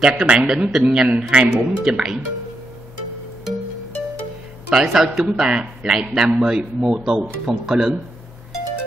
Chào các bạn đến tin nhanh 24 trên 7 Tại sao chúng ta lại đam mê mô tô phân khối lớn?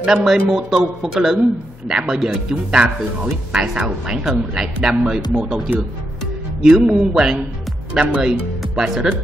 Đam mê mô tô phân khối lớn đã bao giờ chúng ta tự hỏi tại sao bản thân lại đam mê mô tô chưa? Giữa muôn vàng đam mê và sở thích,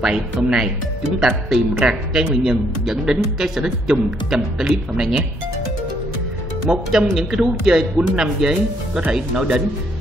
Vậy hôm nay chúng ta tìm ra cái nguyên nhân dẫn đến cái sở thích chung trong cái clip hôm nay nhé Một trong những cái thú chơi của nam giới có thể nói đến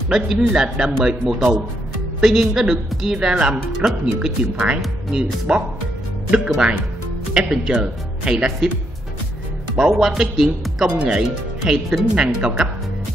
đó chính là đam mê mô tô. Tuy nhiên nó được chia ra làm rất nhiều cái trường phái như Sport, Duckabike, Adventure hay Classic Bỏ qua cái chuyện công nghệ hay tính năng cao cấp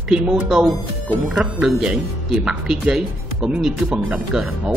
thì mô tô cũng rất đơn giản về mặt thiết kế cũng như cái phần động cơ hàng hố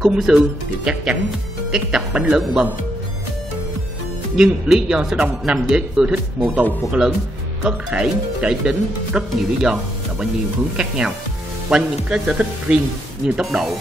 khung xương thì chắc chắn các cặp bánh lớn vân nhưng lý do số đông nam giới ưa thích mô tô phân lớn có thể kể đến rất nhiều lý do và nhiêu hướng khác nhau quanh những cái sở thích riêng như tốc độ,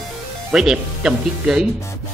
vẻ đẹp trong thiết kế,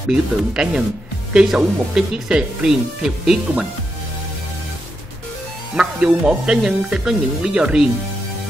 biểu tượng cá nhân, ký sở một cái chiếc xe riêng theo ý của mình. Mặc dù mỗi cá nhân sẽ có những lý do riêng,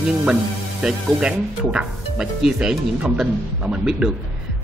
nhưng mình sẽ cố gắng thu thập và chia sẻ những thông tin mà mình biết được,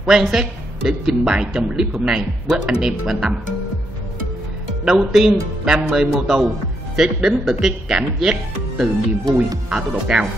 quan sát để trình bày trong clip hôm nay với anh em quan tâm. Đầu tiên, đam mê mô tô sẽ đến từ cái cảm giác từ niềm vui ở tốc độ cao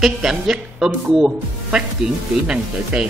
cái cảm giác ôm cua phát triển kỹ năng chạy xe.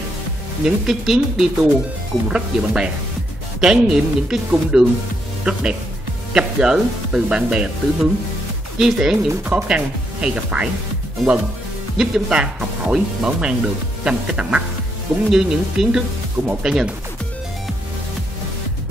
Những cái chuyến đi tour cùng rất nhiều bạn bè. Trải nghiệm những cái cung đường rất đẹp, gặp gỡ từ bạn bè tứ hướng, chia sẻ những khó khăn hay gặp phải, vân vân. Giúp chúng ta học hỏi, mở mang được trong cái tầm mắt, cũng như những kiến thức của một cá nhân.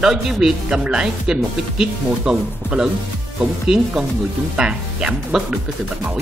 Đối với việc cầm lái trên một cái chiếc mô tô một cái lớn cũng khiến con người chúng ta giảm bớt được cái sự mệt mỏi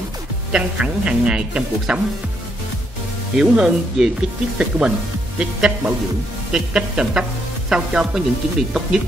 căng thẳng hàng ngày trong cuộc sống. Hiểu hơn về cái chiếc xe của mình, cái cách bảo dưỡng, cái cách chăm sóc, sao cho có những chuyến đi tốt nhất,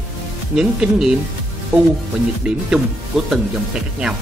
những kinh nghiệm ưu và nhược điểm chung của từng dòng xe khác nhau.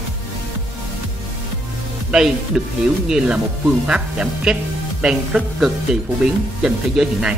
Đây được hiểu như là một phương pháp giảm stress đang rất cực kỳ phổ biến trên thế giới hiện nay.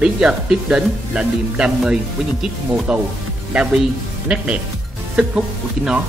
Lý do tiếp đến là niềm đam mê với những chiếc mô tô là vì nét đẹp, sức hút của chính nó.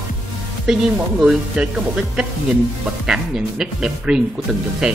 Tuy nhiên mỗi người sẽ có một cái cách nhìn và cảm nhận nét đẹp riêng của từng dòng xe.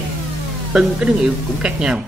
Từng cái thương hiệu cũng khác nhau.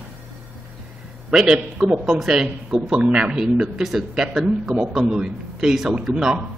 Vẻ đẹp của một con xe cũng phần nào hiện được cái sự cá tính của một con người khi sở chúng nó.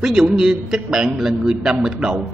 Ví dụ như các bạn là người đam mê tốc độ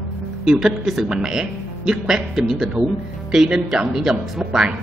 Yêu thích cái sự mạnh mẽ, dứt khoát trong những tình huống Thì nên chọn những dòng Sportbike.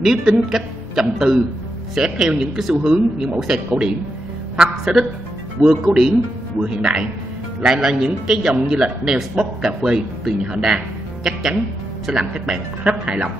Nếu tính cách trầm tư sẽ theo những cái xu hướng như mẫu xe cổ điển Hoặc sở thích vừa cổ điển vừa hiện đại lại là những cái dòng như là Nail Sport cà phê từ nhà Honda, chắc chắn sẽ làm các bạn rất hài lòng.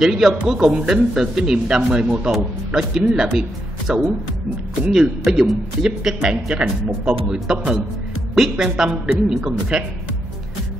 Và lý do cuối cùng đến từ cái niềm đam mê mô tô, đó chính là việc sử cũng như ứng dụng sẽ giúp các bạn trở thành một con người tốt hơn, biết quan tâm đến những con người khác.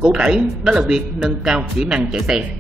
Cụ thể, đó là việc nâng cao kỹ năng chạy xe.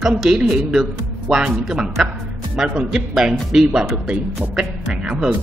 Không chỉ thể hiện được qua những cái bằng cấp, mà còn giúp bạn đi vào thực tiễn một cách hoàn hảo hơn.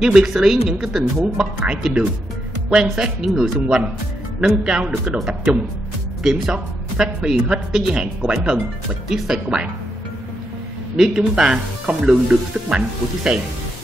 Như việc xử lý những cái tình huống bất phải trên đường quan sát những người xung quanh, nâng cao được cái độ tập trung, kiểm soát, phát huy hết cái giới hạn của bản thân và chiếc xe của bạn. Nếu chúng ta không lường được sức mạnh của chiếc xe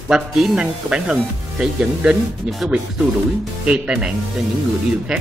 và kỹ năng của bản thân sẽ dẫn đến những cái việc xua đuổi, gây tai nạn cho những người đi đường khác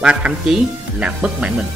và thậm chí là bất mạng mình.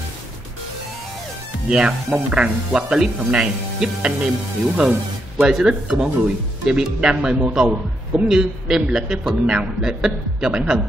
Và mong rằng qua clip hôm nay giúp anh em hiểu hơn về sở thích của mỗi người về việc đam mê mô tô, cũng như đem lại cái phần nào lợi ích cho bản thân.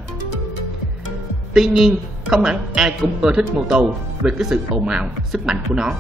Tuy nhiên, không hẳn ai cũng ưa thích mô tô về cái sự ồn ào, sức mạnh của nó.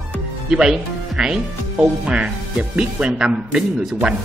Vì vậy, hãy ôn hòa và biết quan tâm đến những người xung quanh.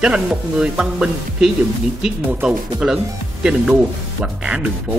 Trở thành một người văn minh khi dùng những chiếc mô tô của cái lớn trên đường đua và cả đường phố.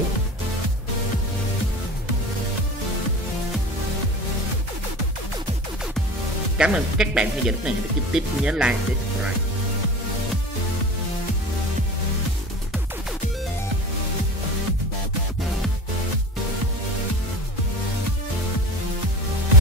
Cảm ơn các bạn theo dõi này. Hãy tiếp nhớ like để subscribe.